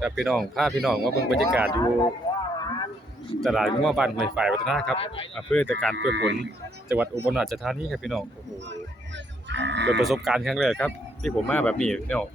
ครับพี่น้องพาพี่น้องว่าเบิ่งบรรยากาศอยู่ตลาดงัวบ้านห้วยฝ่ายวัฒนาครับอำเภอตะการเพื่อผลจังหวัดอุบลราชธานีครับพี่น้องโอ้โหเป็นประสบการณ์ครั้งแรกครับ ที่ผมมาแบบนี้พี่น้อง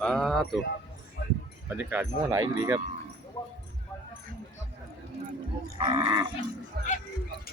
ป้าตุบรรยากาศงัวไหลดีครับ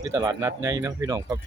นี่ตลาดนัดใหญ่นะพี่น้องครับ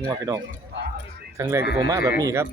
งัวพี่น้องครั้งแรกที่ผมมาแบบนี้ครับ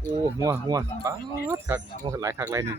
โอ้หัวหัวป๊าดคักหัวหลายคักหลายนี่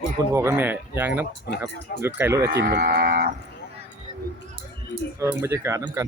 คุณคุณพ่อกับแม่ยางน้ำคุณครับรถไก่รถไอติมกันเออบรรยากาศน้ำกัน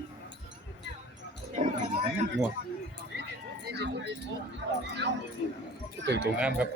หัวตื่นตัวงามครับ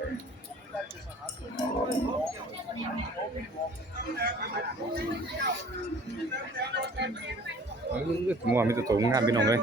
เออหัวมีแต่ตัวงามพี่น้องเลย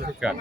บรรยากาศ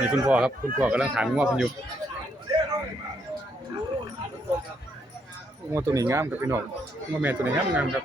นี่คุณพ่อครับ คุณพ่อกำลังถามงวผมอยู่งวตัวนี้งามครับพี่น้องงวแม่ตัวนี้งามงามครับ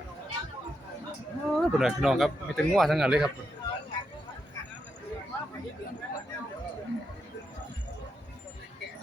อ้าวเป็นพี่น้องครับมีแต่งวทั้งนั้นเลยครับ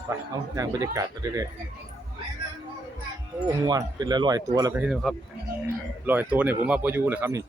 ไปเอาอย่างบรรยากาศไปเรื่อยๆโอ้งัวเป็นละร้อยตัวแล้วพี่น้องครับร้อยตัวเนี่ยผมว่าพออยู่เลยครับนี่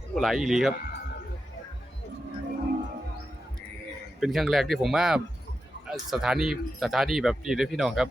โอ้ หลายอีหลีครับ เป็นครั้งแรกที่ผมมาสถานีสถานีแบบนี้เลยพี่น้องครับ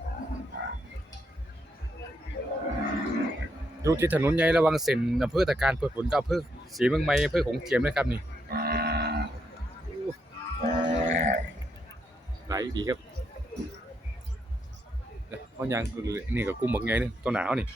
อยู่ที่ถนนใหญ่ระวังเส้นอำเภอตะการเพื่อผลกับอำเภอศรีเมืองใหม่อำเภอของเจียมนะครับนี่ไหลายอีรีครับเนี่ยเขายังนี่กับกุ้งบักไงนี่ตัวหนาวนี่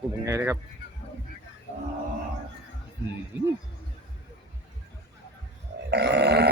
กุ้งบักไงนะครับ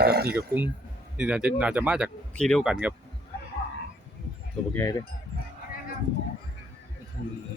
ครับนี่กับกุ้งนี่น่าจะน่าจะมาจากที่เดียวกันครับตัวเป็นไงเลยอืม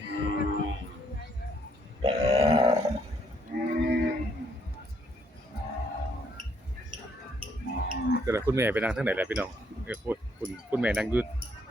แต่ละคุณแม่ไปนั่งทั้งไหนแหละพี่น้องเออคุณคุณคุณแม่นั่งยืด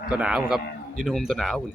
ตัวหนาวครับยืนห่มตัวหนาวคุณ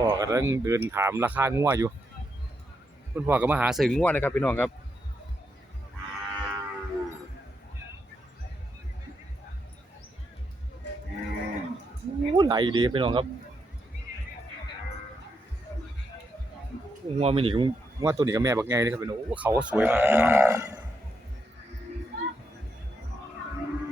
พ่อกำลังเดินถามราคางัวอยู่ คุณพ่อก็มาหาซื้องัวนะครับพี่น้องครับโอ้ไหลดีพี่น้องครับงัวไม่หนีงัวตัวนี้กับแม่บักไงเลยครับพี่น้องเขาก็สวยมาก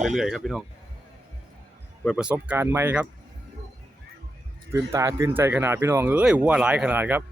เรื่อยๆครับพี่น้อง เปิดประสบการณ์ใหม่ครับ ตื่นตาตื่นใจขนาดพี่น้องเอ้ยวัวหลายขนาดครับ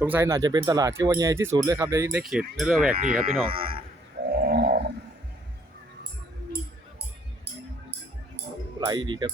สงสัยน่าจะเป็นตลาดที่ว่าใหญ่ที่สุดเลยครับในในเขตในเรือแวกนี่ครับพี่น้องไหลดีครับ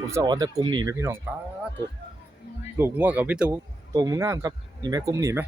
ผมสะออนต่กลุ่มหนีไหมพี่น้องป้า ตัวลูกงัวกับวิตาตัวมึงงามครับนี่ไหมกลุ่มหนีไหม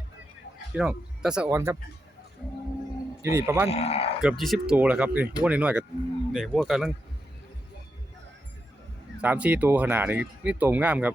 พี่น้องตาสะออนครับที่นี่ประมาณเกือบยี่สิบตัวแล้วครับนี่วัวน้อยๆกับนี่วัวกำลังสามสี่ตัวขนาดนี้นี่ตวงามครับ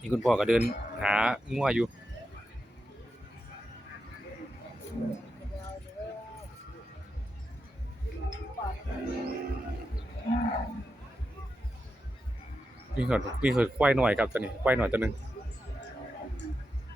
นี่คุณพ่อก็เดินหางัวอยู่ มีเหินมีเหินควายหน่อยครับตัวนี้ควายหน่อยตัวหนึง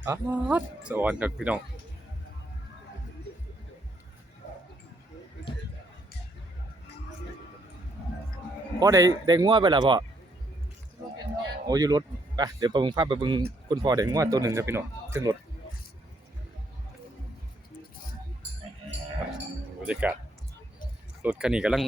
อ๋อสวรรค์ครับพี่น้องพ่อได้ได้งัวไปแล้วพ่อโอ้อยู่รถไปเดี๋ยวไปเบิ่งภาพไปเบิ่งคุณพ่อได้งัวตัวหนึ่งครับพี่น้องขึ้นรถบรรยากาศรถคันนี้กำลัง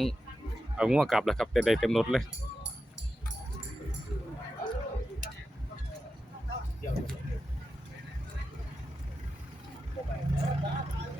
เอางัวกลับแล้วครับแต่ได้เต็มรถเลย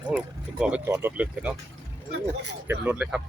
โอ้คุณพ่อก็จอดรถลึกเลยเนาะเต็มรถเลยครับ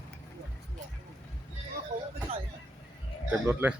เต็มรถเลย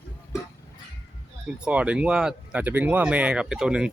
คุณพ่อได้งัวอาจจะเป็นงัวแม่ครับเป็นตัวหนึ่ง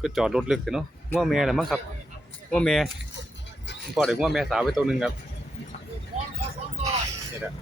ก็จอดรถลึกเลยเนาะงัวแม่แหละมั้งครับงัวแม่พ่อได้งัวแม่สาวไว้ตัวหนึ่งครับนี่แหละ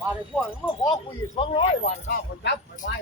มาในพวกเมื่อขอคุยสองร้อยวันข้าวคนจับไปไว้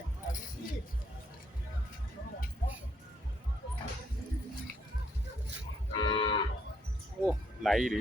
ไหลดิ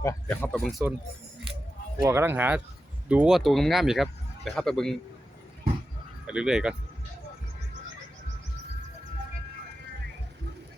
ไปเดี๋ยวเข้าไปเบิ่งโซนวัวกำลังหา ดูว่าตัวงามๆอีกครับเดี๋ยวเข้าไปเบิ่งไปเรื่อยๆก่อน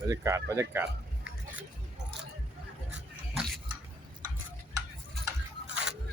บรรยากาศบรรยากาศ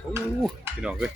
โอ้พี่น้องเอ้ย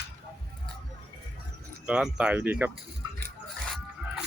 ร้านตายดีครับ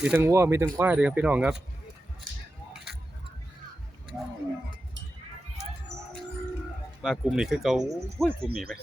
มีทั้งวัวมีทั้งควายเลยครับพี่น้องครับ มากลุ่มนี้คือเกาโอ้ยกลุ่มนี้ไหม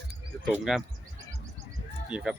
ตรงงามนี่ครับ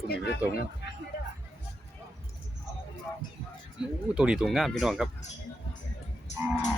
กลุ่มนี้คือตรงงามโอ้ตัวนี้ตรงงามพี่น้องครับ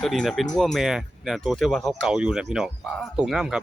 ตัวนี้น่ะเป็นวัวแม่เนี่ยตัวที่ว่าเขาเก่าอยู่น่ะพี่น้องป้าตัวงามครับ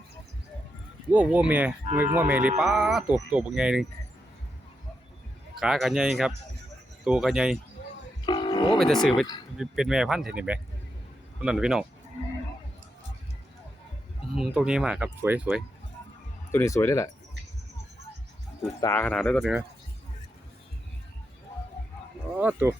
วัววัวแม่ไม่วัวแม่เลยป้าตัวตัวเป็นไงหนึงขากันใหญ่ครับ ตัวกันใหญ่โอ้เป็นจะสื่อไปเป็นแม่พันธุ์เห็นไหมนั่นพี่น้อง ตัวนี้มากครับสวยสวยตัวนี้สวยได้วยแหละถูกตาขนาดนั้นตัวนี้นะอ๋อตัว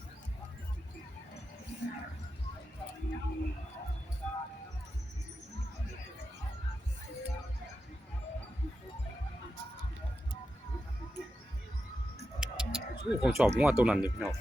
ผมชอบงัวตัวนั้นนี่พี่น้อง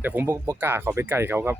แต่ผมบ่บ่กล้าเขาไปใกล้เขาครับ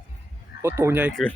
เพราะตัวใหญ่เกิน